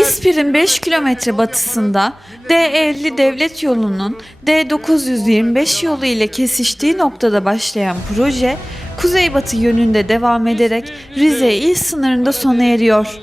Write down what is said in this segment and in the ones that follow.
İspir'in 5 kilometre batısında D50 devlet yolunun D925 yolu ile kesiştiği noktada başlayan proje, kuzeybatı yönünde devam ederek Rize il sınırında sona eriyor.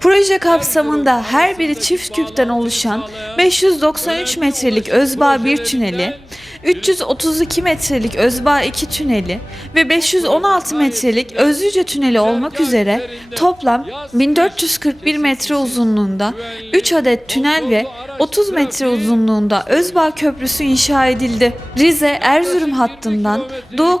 Proje kapsamında her biri çift küpten oluşan 593 metrelik Özbağ 1 tüneli, 332 metrelik Özbağ 2 tüneli ve 516 metrelik Özlüce tüneli olmak üzere toplam 1441 metre uzunluğunda 3 adet tünel ve 30 metre uzunluğunda Özbağ Köprüsü inşa edildi. Rize Erzurum hattından Doğu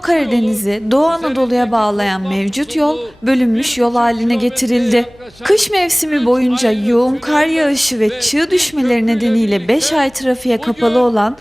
Karadeniz'i Doğu Anadolu'ya bağlayan mevcut yol bölünmüş yol haline getirildi. Kış mevsimi boyunca yoğun kar yağışı ve çığ düşmeleri nedeniyle 5 ay trafiğe kapalı olan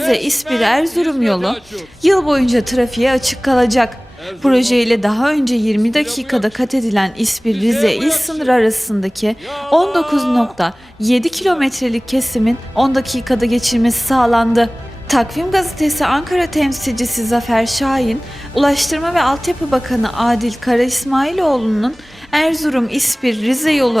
Rize-İspir Erzurum yolu yıl boyunca trafiğe açık kalacak. Proje ile daha önce 20 dakikada kat edilen İspir Rize il sınırı arasındaki 19.7 kilometrelik kesimin 10 dakikada geçilmesi sağlandı. Takvim Gazetesi Ankara temsilcisi Zafer Şahin, Ulaştırma ve Altyapı Bakanı Adil Kara İsmailoğlu'nun Erzurum İspir Rize yolu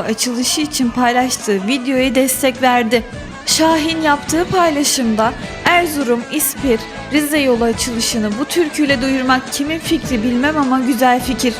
açılışı için paylaştığı videoya destek verdi. Şahin yaptığı paylaşımda Erzurum, İspir, Rize yolu açılışını bu türküyle duyurmak kimin fikri bilmem ama güzel fikir.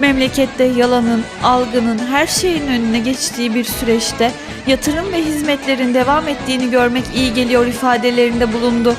Memlekette yalanın, algının her şeyin önüne geçtiği bir süreçte yatırım ve hizmetlerin devam ettiğini görmek iyi geliyor ifadelerinde bulundu.